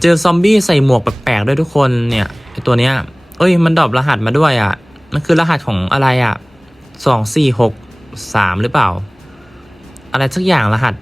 เจอซอมบี้ใส่หมวกแปลกๆด้วยทุกคนเนี่ยไอตัวเนี้ยเอ้ยมันดรอปรหัสมาด้วยอะ่ะ มันคือรหัสของอะไรอะ่ะสองสี่หกสามหรือเปล่า อะไรสักอย่างรหัส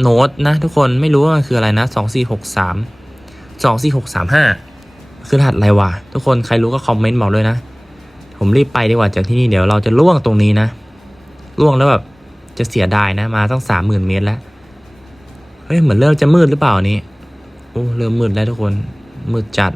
โน้ตนะทุกคนไม่รู้ว่ามันคืออะไรนะสองสี่หกสามสองสี่หกสามห้าคือรหัสอะไรวะทุกคนใครรู้ก็คอมเมนต์บอกด้วยนะ ผมรีบไปดีกว่าจากที่นี่เดี๋ยวเราจะล่วงตรงนี้นะล่วงแล้วแบบจะเสียดายนะ มาตั้งสามหมื่นเมตรแล้วเฮ้ยเหมือนเริ่มจะมืดหรือเปล่านี้ โอ้เริ่มมืดแล้วทุกคน มืดจัด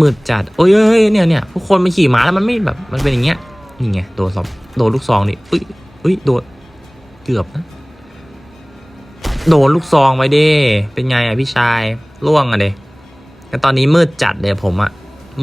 มืดจัด โอ้ยเอ้ยเนี่ยเนี่ยทุกคนมันขี่ม้าแล้วมันไม่แบบมันเป็นอย่างเงี้ยนี่ไงโดนสอบโดนลูกซองนี่อุ้ยอุ้ยโดนเกือบนะโดนลูกซองไว้เด้ เป็นไงอะพี่ชายล่วงอะเด้แต่ตอนนี้มืดจัดเลยผมอะ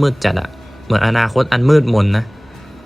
มืดจัดอะเหมือนอนาคตอันมืดมนนะ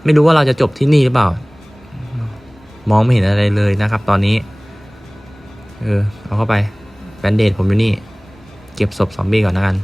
ไม่รู้ว่าเราจะจบที่นี่หรือเปล่า มองไม่เห็นอะไรเลยนะครับ ตอนนี้ เออเอาเข้าไปแบนเดดผมอยู่นี่ เก็บศพซอมบี้ก่อนนะกัน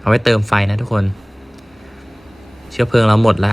เอาไว้เติมไฟนะทุกคน เชื้อเพลิงเราหมดละ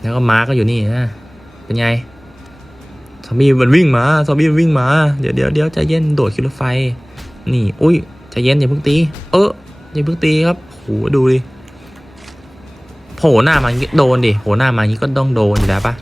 แล้วก็ม้าก็อยู่นี่นะ เป็นไง ซอมบี้มันวิ่งมา ซอมบี้มันวิ่งมา เดี๋ยวเดี๋ยวเดี๋ยวใจเย็นโดดขึ้นรถไฟ นี่ อุ้ยใจเย็นอย่าเพิ่งตี เอออย่าเพิ่งตีครับโหดูดิโผล่หน้ามางี้โดนดิโผล่หน้ามาอย่างงี้ก็ต้องโดนอยู่แล้วปะ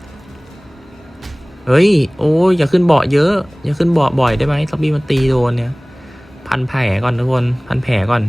เฮ้ย โอ้ยอย่าขึ้นเบาะเยอะ อย่าขึ้นเบาะบ่อยได้ไหมซอมบี้มันตีโดนเนี่ย พันแผลก่อนทุกคน พันแผลก่อน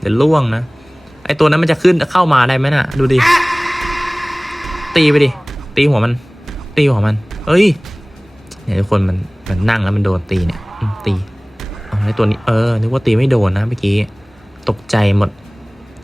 เดี๋ยวล่วงนะ ไอตัวนั้นมันจะขึ้นเข้ามาได้ไหมน่ะ ดูดิ ตีไปดิ ตีหัวมัน ตีหัวมันเฮ้ย เนี่ยทุกคนมันมันนั่งแล้วมันโดนตีเนี่ย ตีเอาไอตัวนี้เออ นึกว่าตีไม่โดนนะเมื่อกี้ ตกใจหมด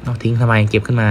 เอาทิ้งทำไมเก็บขึ้นมา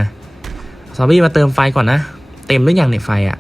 ซอมบี้มาเติมไฟก่อนนะ เต็มหรือยังเนี่ยไฟอะ่ะ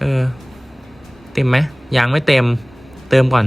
เออ เต็มไหมยังไม่เต็ม เติมก่อน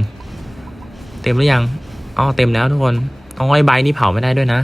เต็มหรือยัง อ๋อเต็มแล้วทุกคนอ๋อไอใบนี้เผาไม่ได้ด้วยนะ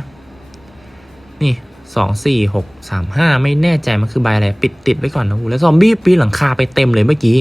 นี่สองสี่หกสามห้าไม่แน่ใจมันคือใบอะไร ปิดติดไว้ก่อนนะโหแล้วซอมบี้ปีนหลังคาไปเต็มเลยเมื่อกี้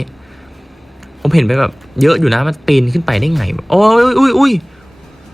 ผมเห็นไปแบบ เยอะอยู่นะ มันปีนขึ้นไปได้ไงโอ้ยอุ้ยอุ้ย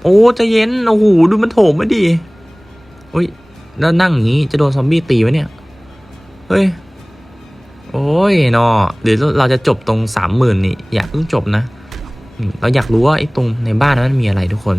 โอ้จะเย็นโอ้โหดูมันโถมม่ดีอุ้ยแล้วนั่งอย่างนี้จะโดนซอมบี้ตีไว้เนี่ย เฮ้ย โอ้ยนอหรือเราจะจบตรงสามหมื่นนี่ อยากเพิ่งจบนะ เราอยากรู้ว่าไอ้ตรงในบ้านนั้นมันมีอะไรทุกคน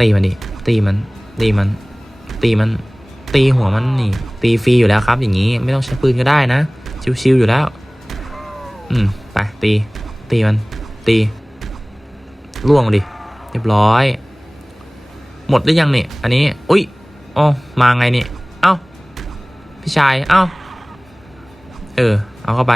ตีมันดิตีมัน ตีมัน ตีมัน ตีหัวมันนี่ ตีฟรีอยู่แล้วครับ อย่างนี้ไม่ต้องใช้ปืนก็ได้นะ ชิวๆอยู่แล้ว อืมไปตี ตีมัน ตีล่วงดิเรียบร้อย หมดหรือยังเนี่ยอันนี้อุ้ยอ๋อมาไงเนี่ยเอ้าพี่ชายเอ้าเออ เอาเข้าไป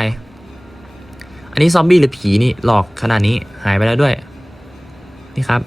อันนี้ซอมบี้หรือผีนี่หลอกขนาดนี้หายไปแล้วด้วย นี่ครับ